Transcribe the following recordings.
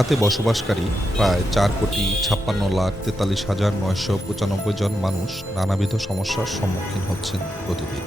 ঢাকাতে বসবাসকারী প্রায় চার কোটি ছাপ্পান্ন লাখ তেতাল্লিশ হাজার নয়শো পঁচানব্বই জন মানুষ নানাবিধ সমস্যার সম্মুখীন হচ্ছেন প্রতিদিন।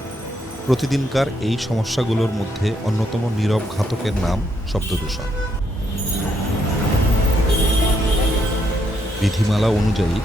প্রতিদিনকার এই সমস্যাগুলোর মধ্যে অন্যতম নীরব ঘাতকের নাম শব্দদূষণ। বিধিমালা অনুযায়ী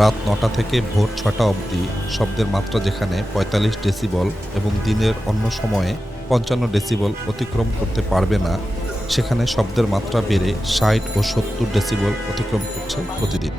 রাত নটা থেকে ভোর ছটা অবধি শব্দের মাত্রা যেখানে পঁয়তাল্লিশ ডেসিবল এবং দিনের অন্য সময়ে পঞ্চান্ন ডেসিবল অতিক্রম করতে পারবে না সেখানে শব্দের মাত্রা বেড়ে ষাট ও সত্তর ডেসিবল অতিক্রম করছে প্রতিদিন।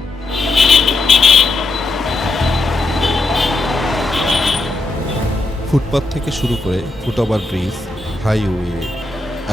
ফুটপাথ থেকে শুরু করে ফুটওভার ব্রিজ, হাইওয়ে,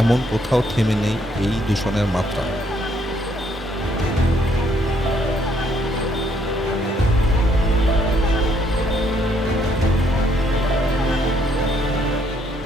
এমন কোথাও থেমে নেই এই দূষণের মাত্রা।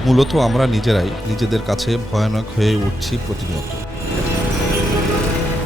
মূলত আমরা নিজেরাই নিজেদের কাছে ভয়ানক হয়ে উঠছি প্রতিনিয়ত।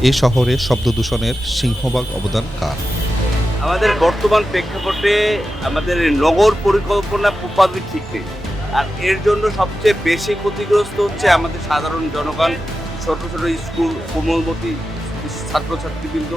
এ শহরে শব্দ দূষণের সিংহভাগ অবদান কার? আমাদের বর্তমান প্রেক্ষাপটে আমাদের নগর পরিকল্পনা পুপাবি ঠিক নেই। আর এর জন্য সবচেয়ে বেশি ক্ষতিগ্রস্ত হচ্ছে আমাদের সাধারণ জনগণ, ছোট ছোট স্কুল, কোমলমতি ছাত্রছাত্রীবৃন্দ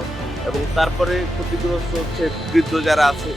এবং তারপরে ক্ষতিগ্রস্ত হচ্ছে বৃদ্ধ যারা আছে,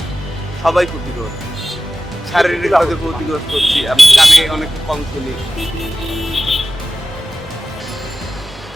সবাই ক্ষতিগ্রস্ত। শারীরিকভাবে ক্ষতিগ্রস্ত হচ্ছি আমি কানে অনেক কম শুনি।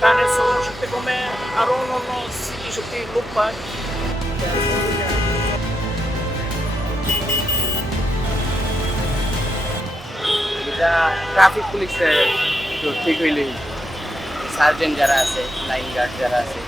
কানের শ্রবণ শক্তি কমে আরও অন্যান্য স্মৃতিশক্তি লোপ পায়। এটা ট্রাফিক পুলিশে ঠিক হইলেই সার্জেন্ট যারা আছে লাইন গার্ড যারা আছে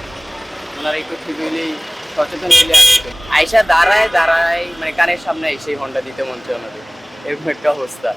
ওনারা একটু ঠিক হইলেই সচেতন আসবে আইসা দাঁড়ায় দাঁড়ায় মানে কানের সামনে এসে হন্ডা দিতে মন চায় ওনাদের এরকম একটা অবস্থা।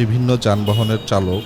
বিভিন্ন যানবাহনের চালক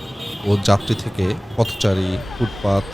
ও যাত্রী থেকে পথচারী, ফুটপাত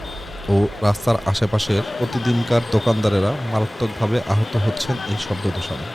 ও রাস্তার আশেপাশের প্রতিদিনকার দোকানদারেরা মারাত্মকভাবে আহত হচ্ছেন এই শব্দ দূষণে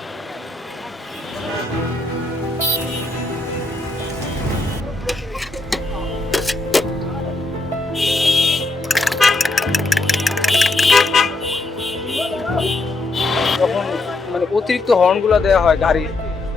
অতিরিক্ত হর্নগুলো দেওয়া হয় গাড়ির,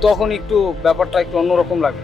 তখন একটু ব্যাপারটা একটু অন্যরকম লাগে।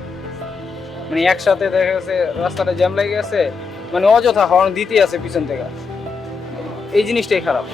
মানে একসাথে দেখা গেছে রাস্তাটা জ্যাম লেগে গেছে মানে অযথা হর্ন দিতেই আছে পিছন থেকে। এই জিনিসটাই খারাপ।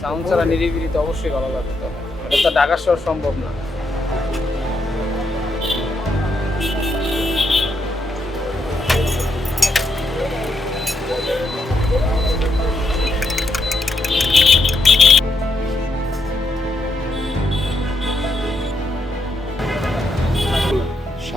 সাউন্ড ছাড়া নিরিবিলিতে অবশ্যই ভালো লাগবে। এটা তো ঢাকা সম্ভব না।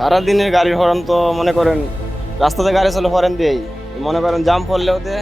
সারাদিনের গাড়ির হর্ন তো মনে করেন রাস্তাতে গাড়ি চলে হরেন দিয়েই। মনে করেন জাম পড়লেও দে,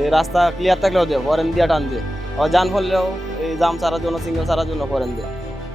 এই রাস্তা ক্লিয়ার থাকলেও দে, হরেন দিয়ে টান দিয়ে আবার জাম পড়লেও এই জাম ছাড়ার জন্য সিঙ্গেল ছাড়ার জন্য হরেন দিয়ে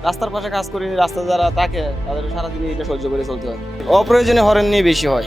রাস্তার পাশে কাজ করি রাস্তা যারা থাকে, তাদের সারাদিন এটা সহ্য করে চলতে হয়। অপ্রয়োজনীয় হরেন নিয়ে বেশি হয়।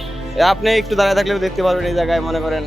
আপনি একটু দাঁড়িয়ে থাকলেও দেখতে পারবেন এই জায়গায়, মনে করেন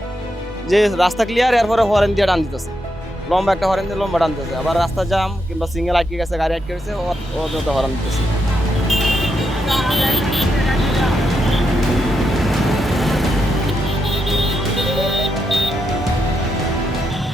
যে রাস্তা ক্লিয়ার এরপরে হরেন দিয়ে টান দিতেছে। লম্বা একটা হরেন দিয়ে লম্বা টানতেছে আবার রাস্তা জাম কিংবা সিঙ্গেল আটকে গেছে, গাড়ি আটকে গেছে, ও হরেন দিতেছে।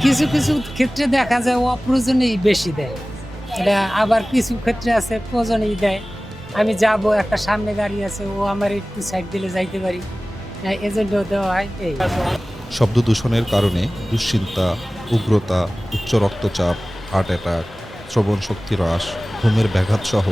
কিছু কিছু ক্ষেত্রে দেখা যায় ও অপ্রয়োজনেই বেশি দেয়। এটা আবার কিছু ক্ষেত্রে আছে প্রয়োজনেই দেয়। আমি যাব একটা সামনে গাড়ি আছে ও আমার একটু সাইড দিলে যাইতে পারি। হ্যাঁ, এজন্যও দেওয়া হয় এই। শব্দ দূষণের কারণে দুশ্চিন্তা উগ্রতা উচ্চ রক্তচাপ হার্ট অ্যাটাক শ্রবণ শক্তি হ্রাস ঘুমের ব্যাঘাত সহ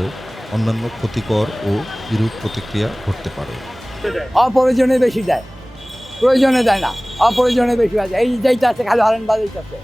অন্যান্য ক্ষতিকর ও বিরূপ প্রতিক্রিয়া ঘটতে পারে। অপ্রয়োজনে বেশি দেয়। প্রয়োজনে দেয় না, অপ্রয়োজনে বেশি আছে এই যেইটা আছে, খালি হরেন বাজাইতেছে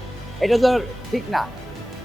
এটা তো ঠিক না।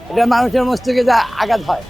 এটা মানুষের মস্তিষ্কে যা আঘাত হয়।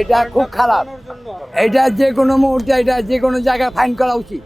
এটা খুব খারাপ। এটা যে কোনো মুহূর্তে, এটা যে কোনো জায়গায় ফাইন করা উচিত।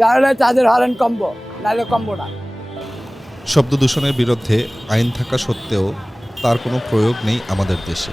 তাহলে তাদের হরেন কমবো, নাহলে কমবো না। শব্দ দূষণের বিরুদ্ধে আইন থাকা সত্ত্বেও তার কোনো প্রয়োগ নেই আমাদের দেশে।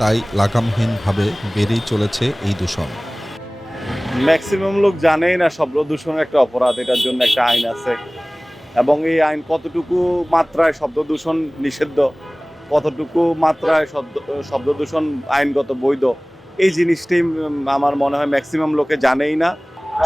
তাই লাগামহীনভাবে বেড়েই চলেছে এই দূষণ। ম্যাক্সিমাম লোক জানেই না শব্দ দূষণ একটা অপরাধ, এটার জন্য একটা আইন আছে। এবং এই আইন কতটুকু মাত্রায় শব্দ দূষণ নিষিদ্ধ, কতটুকু মাত্রায় শব্দ শব্দ দূষণ আইনগত বৈধ, এই জিনিসটি আমার মনে হয় ম্যাক্সিমাম লোকে জানেই না।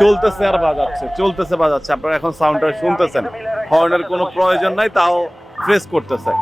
চলতেছে আর বাজাচ্ছে, চলতেছে, বাজাচ্ছে। আপনারা এখন সাউন্ডটা শুনতেছেন। হর্নের কোনো প্রয়োজন নাই, তাও ফ্রেস করতেছে।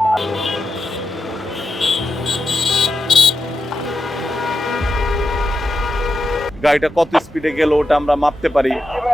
গাড়িটা কত স্পিডে গেল ওটা আমরা মাপতে পারি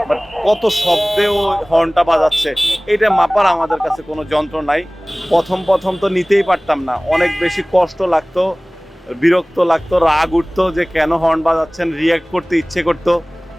বাট কত শব্দে ও হর্নটা বাজাচ্ছে, এটা মাপার আমাদের কাছে কোনো যন্ত্র নাই। প্রথম প্রথম তো নিতেই পারতাম না, অনেক বেশি কষ্ট লাগতো, বিরক্ত লাগতো, রাগ উঠতো যে কেন হর্ন বাজাচ্ছেন রিয়াক্ট করতে ইচ্ছে করতো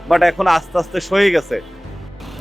বাট এখন আস্তে আস্তে সয়ে গেছে।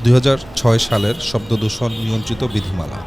দুই হাজার ছয় সালের শব্দ দূষণ নিয়ন্ত্রিত বিধিমালা।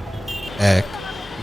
এক,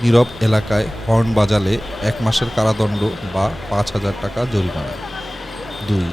নীরব এলাকায় হর্ন বাজালে এক মাসের কারাদণ্ড বা পাঁচ হাজার টাকা জরিমানা। দুই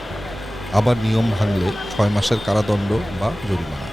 আবার নিয়ম ভাঙলে ছয় মাসের কারাদণ্ড বা জরিমানা।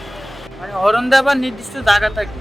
মানে হরণ দেবার নির্দিষ্ট জায়গা থাকে।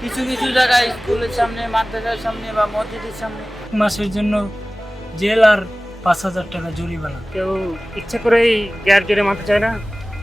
কিছু কিছু জায়গায় স্কুলের সামনে মাদ্রাসার সামনে বা মসজিদের সামনে। মাসের জন্য জেল আর পাঁচ হাজার টাকা জরিমানা। কেউ ইচ্ছে করেই গ্যার জোরে মানতে চায় না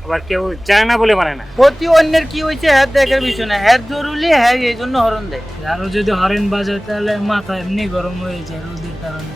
আবার কেউ যায় না বলে মানে না। ক্ষতি অন্যের কি হয়েছে? হ্যাঁ দেখার বিষয় না হ্যাঁ জরুরি হ্যাঁ এই জন্য হরণ দেয়। আরও যদি হরেন বাজায় তাহলে মাথা এমনি গরম হয়ে যায় রোদের কারণে।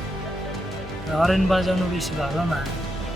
হরেন বাজানো বেশি ভালো না।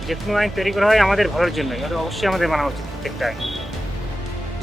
যে কোনো আইন তৈরি করা হয় আমাদের ভালোর জন্যই অবশ্যই আমাদের মানা উচিত প্রত্যেকটা আইন।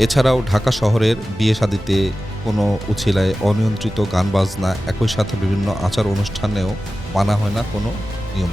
এছাড়াও ঢাকা শহরের বিয়ে শাদিতে কোনো উছিলায় অনিয়ন্ত্রিত গান বাজনা একই সাথে বিভিন্ন আচার অনুষ্ঠানেও মানা হয় না কোনো নিয়ম।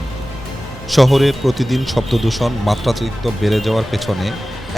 শহরের প্রতিদিন শব্দ দূষণ মাত্রাতিরিক্ত বেড়ে যাওয়ার পেছনে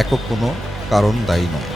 একক কোনো কারণ দায়ী নয়,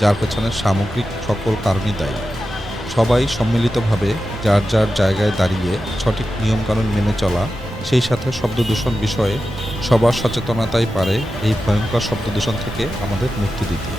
যার পেছনে সামগ্রিক সকল কারণই দায়ী। সবাই সম্মিলিতভাবে যার যার জায়গায় দাঁড়িয়ে সঠিক নিয়মকানুন মেনে চলা সেই সাথে শব্দ দূষণ বিষয়ে সবার সচেতনতাই পারে এই ভয়ঙ্কর শব্দ দূষণ থেকে আমাদের মুক্তি দিতে।